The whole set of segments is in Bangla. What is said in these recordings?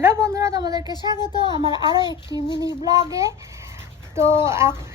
হ্যালো বন্ধুরা, তোমাদেরকে স্বাগত। আমার আরও একটি মিনি ব্লগে তো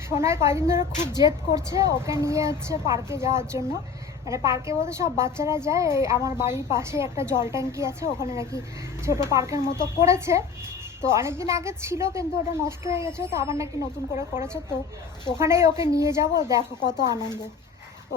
সোনায় কয়েকদিন ধরে খুব জেদ করছে ওকে নিয়ে হচ্ছে পার্কে যাওয়ার জন্য। মানে পার্কে বলতে সব বাচ্চারা যায়। এই আমার বাড়ির পাশে একটা জল ট্যাঙ্কি আছে, ওখানে নাকি ছোট পার্কের মতো করেছে। তো, অনেকদিন আগে ছিল, কিন্তু ওটা নষ্ট হয়ে গেছে, তো আবার নাকি নতুন করে করেছে। তো, ওখানেই ওকে নিয়ে যাব। দেখো কত আনন্দ।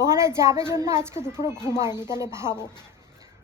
ওখানে যাবে জন্য আজকে দুপুরে ঘুমায়নি, তাহলে ভাবো।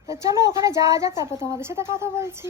তো, চলো ওখানে যাওয়া যাক, তারপর তোমাদের সাথে কথা বলছি।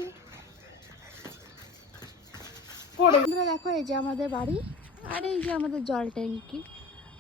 দেখো এই যে আমাদের বাড়ি আর এই যে আমাদের জল ট্যাঙ্কি।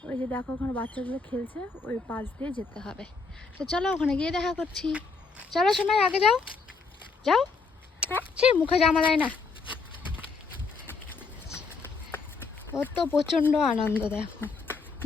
ওই যে দেখো, ওখানে বাচ্চাগুলো খেলছে, ওই পাশ দিয়ে যেতে হবে। তো চলো, ওখানে গিয়ে দেখা করছি। চলো শোনাই আগে যাও। যাও। সে মুখে জামা দেয় না। ওর তো প্রচণ্ড আনন্দ, দেখো।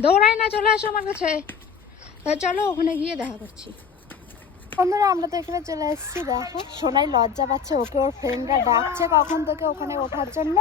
দৌড়ায় না, চলে আসো আমার কাছে। চলো, ওখানে গিয়ে দেখা করছি। বন্ধুরা আমরা তো এখানে চলে এসেছি দেখো। সোনাই লজ্জা পাচ্ছে ওকে ওর ফ্রেন্ডরা ডাকছে কখন থেকে ওখানে ওঠার জন্য।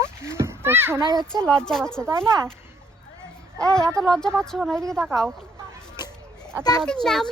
তো সোনাই হচ্ছে লজ্জা পাচ্ছে তাই না? এই এত লজ্জা পাচ্ছ না এদিকে তাকাও। এত লজ্জা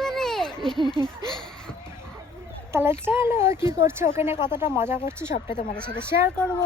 তাহলে চলো কি করছে? ওকে নিয়ে কতটা মজা করছি সবটাই তোমাদের সাথে শেয়ার করব।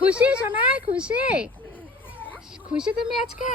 খুশি সোনাই? খুশি? খুশি তুমি আজকে?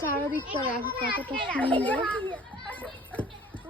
চারিদিকটা দেখো কতটা সুন্দর।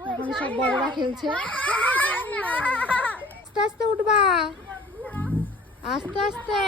ওখানে সব বড়রা খেলছে। আস্তে আস্তে উঠবা। আস্তে আস্তে।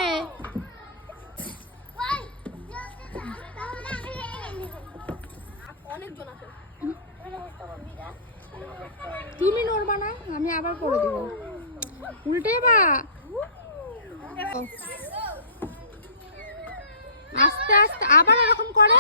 তুমি নড়বা না, আমি আবার করে দেবো। উল্টে বা। আস্তে আস্তে আবার এরকম করে?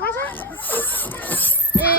আচ্ছা। এ,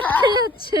আবার হচ্ছে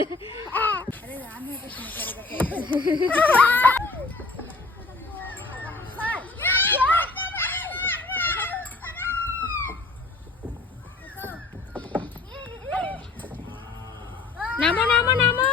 নামো নামো নামো।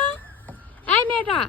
এই মেয়েটা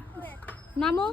নামো।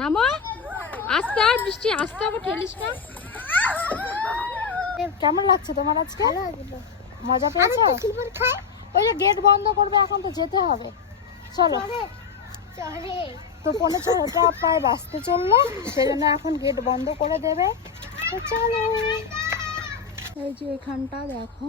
নামো। আস্তে আর বৃষ্টি আস্তে আবার ঠেলিস না। কেমন লাগছে তোমার আজকে? মজা পেয়েছ? ওই যে গেট বন্ধ করবে এখন তো যেতে হবে। চলো। তো পনেরো ছটা প্রায় বাঁচতে চলল সেই জন্য এখন গেট বন্ধ করে দেবে। তো চলো। এই যে এখানটা দেখো।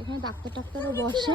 এখানে ডাক্তার টাক্তারও বসে।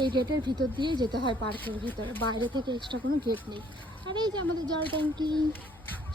এই গেটের ভিতর দিয়ে যেতে হয় পার্কের ভিতরে। বাইরে থেকে এক্সট্রা কোনো গেট নেই। আর এই যে আমাদের জল ট্যাঙ্কি,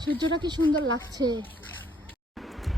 সূর্যটা কি সুন্দর লাগছে।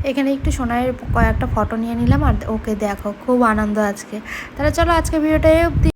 এখানে একটু সোনাইয়ের কয়েকটা ফটো নিয়ে নিলাম আর ওকে দেখো, খুব আনন্দ আজকে। তাহলে চলো আজকে ভিডিওটা